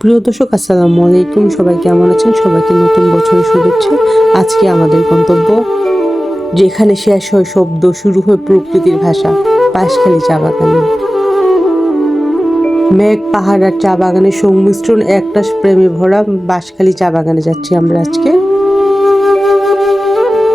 প্রিয় দর্শক, আসসালামু আলাইকুম। সবাই কেমন আছেন? সবাইকে নতুন বছরের শুভেচ্ছা। আজকে আমাদের গন্তব্য, যেখানে শেষ হয় শব্দ, শুরু হয় প্রকৃতির ভাষা, পাশখালি চা বাগানে। মেঘ, পাহাড় আর চা বাগানের সংমিশ্রণ একটা প্রেমে ভরা বাঁশখালী চা বাগানে যাচ্ছি আমরা আজকে।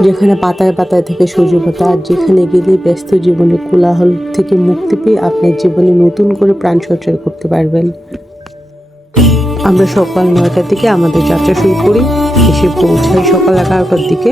যেখানে পাতায় পাতায় থেকে সজীবতা আর যেখানে গেলে ব্যস্ত জীবনে কোলাহল থেকে মুক্তি পেয়ে আপনার জীবনে নতুন করে প্রাণ সঞ্চয় করতে পারবেন। আমরা সকাল নয়টার দিকে আমাদের যাত্রা শুরু করি। এসে পৌঁছাই সকাল এগারোটার দিকে।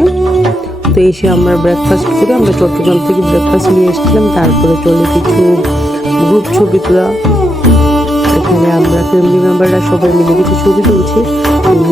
তো এসে আমরা ব্রেকফাস্ট করি। আমরা চট্টগ্রাম থেকে ব্রেকফাস্ট নিয়ে এসেছিলাম। তারপরে চলে কিছু গ্রুপ ছবি তোলা। এখানে আমরা ফ্যামিলি মেম্বাররা সবাই মিলে কিছু ছবি তুলছি।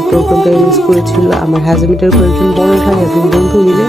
প্রোগ্রামটা ইউজ করেছিল। আমার হাজবেন্ডের কয়েকজন বড় ভাই এবং বন্ধু মিলে।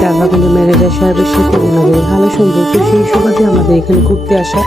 চা বাগানের ম্যানেজার সাহেবের সাথে ওনাদের ভালো সম্পর্ক, সেই সুবাদে আমাদের এখানে ঘুরতে আসা।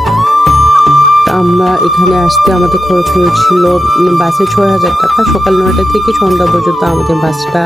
আমরা এখানে আসতে আমাদের খরচ হয়েছিল বাসে ছয় হাজার টাকা। সকাল নয়টা থেকে সন্ধ্যা পর্যন্ত আমাদের বাসটা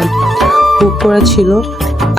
বুক করা ছিল।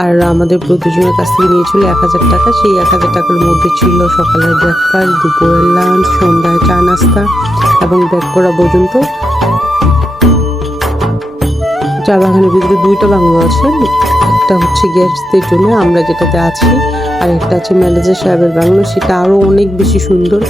আর আমাদের প্রতিজনের কাছ থেকে নিয়েছিল এক হাজার টাকা। সেই এক হাজার টাকার মধ্যে ছিল সকালের ব্রেকফাস্ট দুপুরের লাঞ্চ সন্ধ্যায় চা নাস্তা এবং ব্যাক করা পর্যন্ত। চা বাগানের ভিতরে দুইটা বাংলো আছে। একটা হচ্ছে গেস্টদের জন্য, আমরা যেটাতে আছি, আর একটা আছে ম্যানেজার সাহেবের বাংলো। সেটা আরও অনেক বেশি সুন্দর।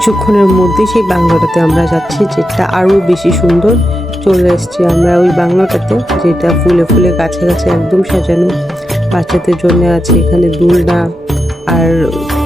কিছুক্ষণের মধ্যে সেই বাংলোটাতে আমরা যাচ্ছি, যেটা আরও বেশি সুন্দর। চলে এসেছি আমরা ওই বাংলোটাতে, যেটা ফুলে ফুলে গাছে গাছে একদম সাজানো। বাচ্চাদের জন্য আছে এখানে দুলনা, আর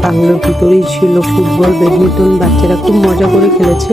বাংলোর ভিতরেই ছিল ফুটবল, ব্যাডমিন্টন। বাচ্চারা খুব মজা করে খেলেছে।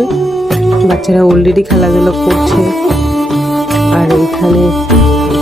বাচ্চারা অলরেডি খেলাধুলা করছে। আর এখানে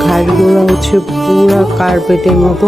ঘাটগুলো হচ্ছে পুরা কার্পেটের মতো।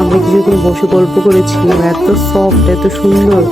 আমরা কিছুক্ষণ বসে গল্প করেছিলাম, এত সফট এত সুন্দর।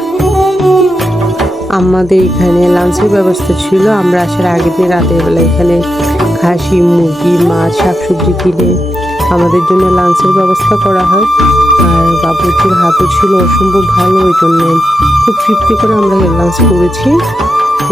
আমাদের এখানে লাঞ্চের ব্যবস্থা ছিল। আমরা আসার আগের দিন রাতের বেলা এখানে খাসি, মুরগি, মাছ, শাকসবজি কিনে আমাদের জন্য লাঞ্চের ব্যবস্থা করা হয়। আর বাবুর্চির হাতও ছিল অসম্ভব ভালো, ওই জন্য খুব তৃপ্তি করে আমরা লাঞ্চ করেছি।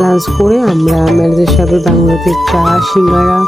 লাঞ্চ করে আমরা ম্যানেজার সাহেবের বাংলাতে চা, সিঙ্গারা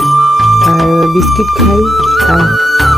আর বিস্কিট খাই। আর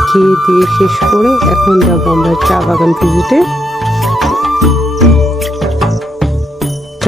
খেয়ে দিয়ে শেষ করে এখন যাব আমরা চা বাগান ভিজিটে।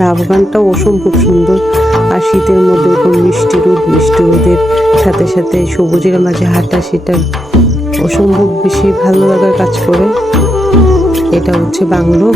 চা বাগানটা অসম্ভব সুন্দর। আর শীতের মধ্যে এরকম মিষ্টি রোদ, মিষ্টি রোদের সাথে সাথে সবুজের মাঝে হাঁটা সেটা অসম্ভব বেশি ভালো লাগার কাজ করে। এটা হচ্ছে বাংলো।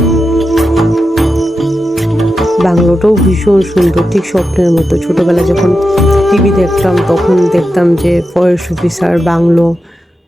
বাংলোটাও ভীষণ সুন্দর, ঠিক স্বপ্নের মতো। ছোটবেলায় যখন টিভি দেখতাম, তখন দেখতাম যে ফরেস্ট অফিসার বাংলো।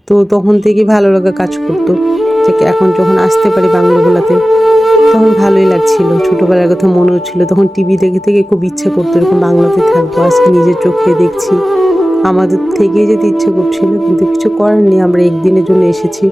তো তখন থেকে ভালো লাগা কাজ করতো। এখন যখন আসতে পারি বাংলোগুলোতে তখন ভালোই লাগছিল। ছোটবেলার কথা মনে হচ্ছিল। তখন টিভি দেখে থেকে খুব ইচ্ছা করতো এরকম বাংলাতে থাকব। আজকে নিজের চোখে দেখছি। আমাদের থেকেই যেতে ইচ্ছে করছিল, কিন্তু কিছু করার নেই। আমরা একদিনের জন্য এসেছি।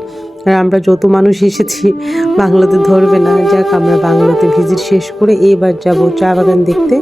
আর আমরা যত মানুষ এসেছি, বাংলাতে ধরবে না। যাক, আমরা বাংলাতে ভিজিট শেষ করে এবার যাব চা বাগান দেখতে।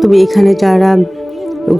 তবে এখানে যারা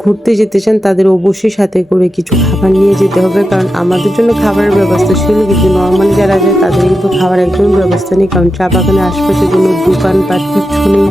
ঘুরতে যেতে চান, তাদের অবশ্যই সাথে করে কিছু খাবার নিয়ে যেতে হবে, কারণ আমাদের জন্য খাবারের ব্যবস্থা ছিল, কিন্তু নর্মালি যারা যায় তাদের কিন্তু খাবার একদম ব্যবস্থা নেই, কারণ চা বাগানের আশপাশে কোনো দোকানপাট কিচ্ছু নেই,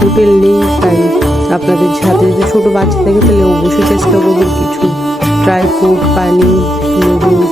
হোটেল নেই, তাই আপনাদের সাথে যদি ছোটো বাচ্চা থাকে তাহলে অবশ্যই চেষ্টা করবেন কিছু ড্রাই ফ্রুট পানি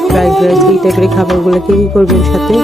ফ্রাইড রাইস এই টাইপের খাবারগুলো ক্যারি করবেন সাথে।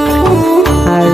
আর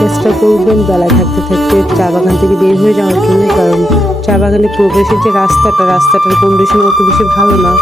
চেষ্টা করবেন বেলা থাকতে থাকতে চা বাগান থেকে বের হয়ে যাওয়ার জন্য, কারণ চা বাগানে প্রবেশের যে রাস্তাটা, রাস্তাটার কন্ডিশন অত বেশি ভালো না।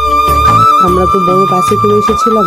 আমরা তো বড় বাসে করে এসেছিলাম।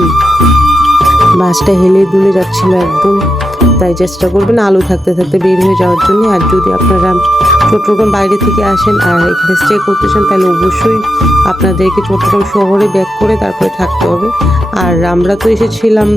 বাসটা হেলে দুলে যাচ্ছিল একদম। তাই চেষ্টা করবেন আলো থাকতে থাকতে বের হয়ে যাওয়ার জন্য। আর যদি আপনারা চট্টগ্রাম বাইরে থেকে আসেন আর এখানে স্টে করতে চান, তাহলে অবশ্যই আপনাদেরকে চট্টগ্রাম শহরে ব্যাক করে তারপরে থাকতে হবে। আর আমরা তো এসেছিলাম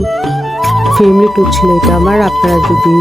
ফ্যামিলি ট্যুর ছিল এটা আমার। আপনারা যদি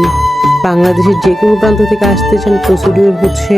বাংলাদেশের যে কোনো প্রান্ত থেকে আসতে চান প্রসিডিওর হচ্ছে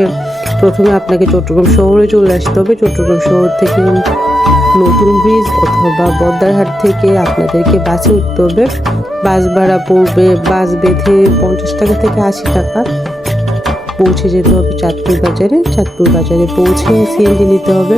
প্রথমে আপনাকে চট্টগ্রাম শহরে চলে আসতে হবে। চট্টগ্রাম শহর থেকে নতুন ব্রিজ অথবা বদ্দারহাট থেকে আপনাদেরকে বাসে উঠতে হবে। বাস ভাড়া পড়বে বাস বেঁধে পঞ্চাশ টাকা থেকে আশি টাকা পৌঁছে যেতে হবে চাঁদপুর বাজারে। চাঁদপুর বাজারে পৌঁছে সিএনজি নিতে হবে।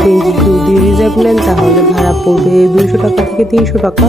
সিএনজি যদি রিজার্ভ নেন, তাহলে ভাড়া পড়বে দুইশো টাকা থেকে তিনশো টাকা।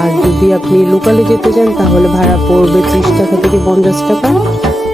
আর যদি আপনি লোকালে যেতে চান, তাহলে ভাড়া পড়বে ত্রিশ টাকা থেকে পঞ্চাশ টাকা।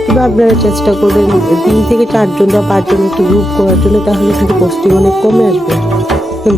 তবে আপনারা চেষ্টা করবেন তিন থেকে চারজন বা পাঁচজন একটু গ্রুপ করার জন্য, তাহলে কিন্তু কস্টিং অনেক কমে আসবে।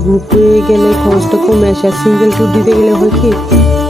গ্রুপে গেলে খরচটা কমে আসে, আর সিঙ্গেল ট্যুর দিতে গেলে হয় কি,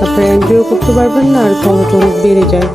আপনারা এনজয় করতে পারবেন না, আর খরচ অনেক বেড়ে যায়।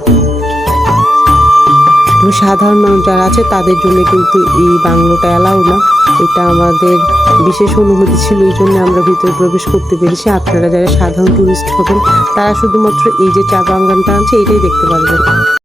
সাধারণ মানুষ যারা আছে, তাদের জন্য কিন্তু এই বাংলোটা অ্যালাউ না। এটা আমাদের বিশেষ অনুভূতি ছিল এই জন্য আমরা ভিতরে প্রবেশ করতে পেরেছি। আপনারা যারা সাধারণ টুরিস্ট হবেন, তারা শুধুমাত্র এই যে চা বাগানটা আছে এটাই দেখতে পারবেন।